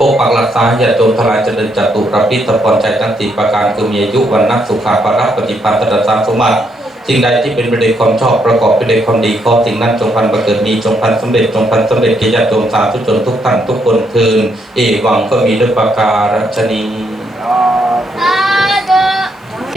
ปกปักรักษาอย่าโจมทลายเจริญจตุรพิตะปอนใจตั้งติประการคือมีอายุวันนักสุขาภาระปฏิปันตตสามสมบัติสิ่งใดที่เป็นประเด็นความชอบประกอบไปด้วยความดีขอสิ่งนั้นจงพันบังเกิดมีจงพันสำเร็จจงพันสำเร็จกิจญาติโยมสาธุชนทุกท่านทุกคนคืนเอวังก็มีด้วยประการฉนี้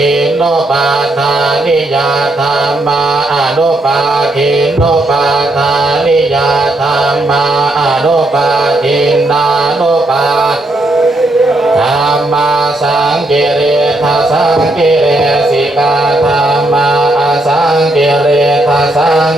อินโนปาทานิยาธรรมาอนุปาทินโนปาทานิยาธ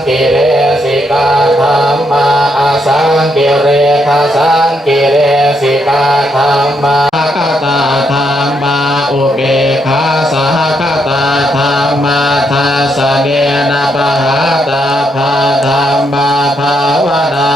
กิเรสิกาธรรมาอสังกิริทัสังกิเรสิกาธรรมาคตาธรรมาอุเบกขาสหคตาธรรมาทัสสะเนนะปะหาตาภาธรรมาภาวนา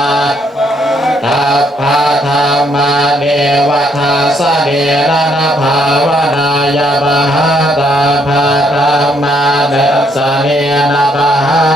ทัพพะธรรมาเนวทัสสะเนนะนะภาวนายาบหาตาภาธรรมาเนสเนนะปะหา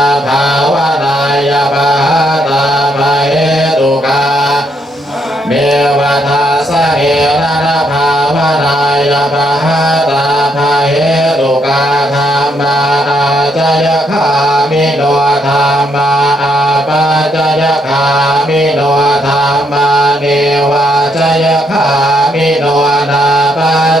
าวานายาปะหาตาภาเหตุกาธรรมาอาจยคามิโนธรรมาอาปัจจยคามิโนธรรมาเนวะจยคามิโนนาปัจ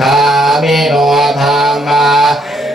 คามิโนธรรมา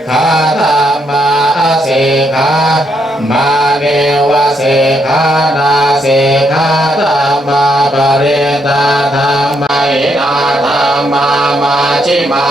คาธรรมาอาเสขามา วะเสขานาเสขาธรรมาปะเรตาธรรมาอินาธรรมามาชิมา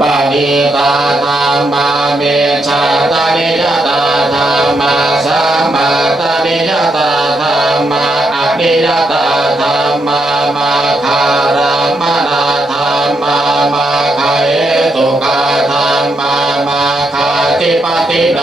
ปะนิตาธรรมาเมชาตานิยตาธรรมาสัมมาตานิยตาธรรมาอนิยตาธรรมามาคารามนาธรรมามาคาเอตุกาธรรมามาคาติปติโน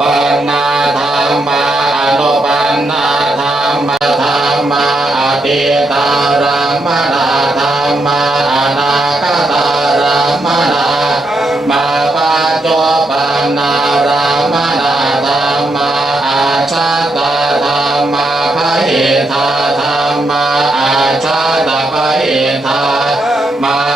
ปันนาธรรมาอนุปันนาธรรมธรรมาอติตารามา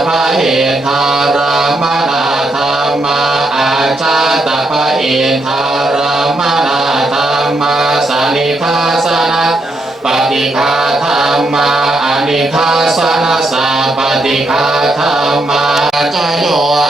มาพะเหทารามนาธรรมาอาชาตาพะเหทารามนาธรรมาสานิทาสนะปฏิฆาธรรมาอนิทาสนะสาปฏิฆาธรรมาจโย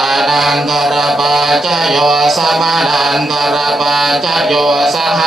อนันตรปัจจโยสมานันตรปัจจโยสั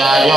จโย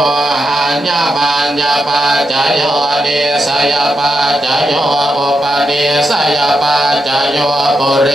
อัญญปัญญปัจจโยเดสยปัจจโยอุปเดสยปัจจโยปุเร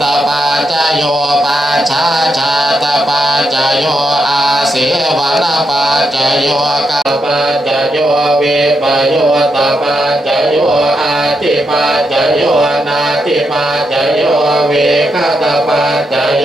ตปัจจโยปัจฉาชาตปัจจโยอาเสวนปัจจโยกัปปัจจโยวิปโยตปัจจโยอาติปัจจโยนาติปัจจโยเวคตปัจจโย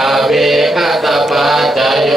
อาเวคตปัจจโย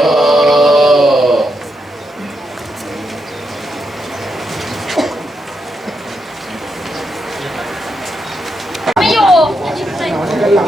ไม่อยู่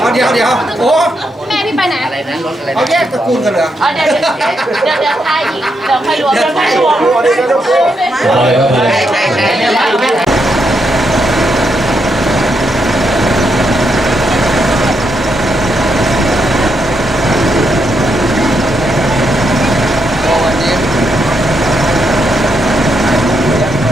เอาเดี๋ยวเดี๋ยวโอ้ แม่พี่ ไปไหนเอาแยกตระกูลกันเหรอเอาเดี๋ยวเดี๋ยวเดี๋ยวเดี๋ยวทายอีกเดี๋ยวค่อยรวมเดี๋ยวค่อยรวมอะไรก็เลย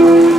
เ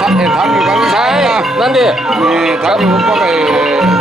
ทำเอ็ดทำอยู่กันไม่ใช่ใช่นะนั่นดินี่ทำอยู่ก็ไป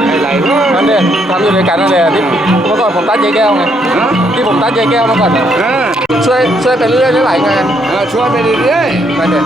ไอ้ไหลเรื่องนั่นดิทำอยู่ด้วยกันนั่นแหละที่เมื่อก่อนผมตัดยายแก้วไงนะที่ผมตัดยายแก้วเมื่อก่อนน่ะเออช่วยช่วยไปเรื่อยๆหลายงานเออช่วยไปเรื่อยนั่นดิ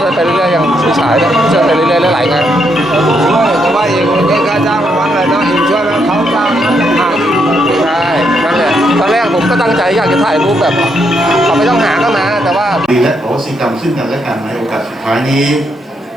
ช่วยไปเรื่อยๆอย่างช่วยฉายเนี่ยช่วยไปเรื่อยๆหลายงานๆช่วยแต่ว่าเองได้ค่าจ้างวันอะไรนะเองช่วยแล้วเขาจ้างห่างใช่นั่นแหละตอนแรกผมก็ตั้งใจอยากจะถ่ายรูปแบบเขาไม่ต้องหาก็มา แต่ว่าดีและโอสิกรรมซึ่งกันและกันในโอกาสสุดท้ายนี้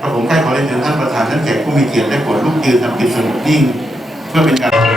กระผมแค่ขอเรียนเชิญท่านประธานท่านแขกผู้มีเกียรติได้โปรดลุกยืนทำกิจสงบนิ่ง เพื่อเป็นการ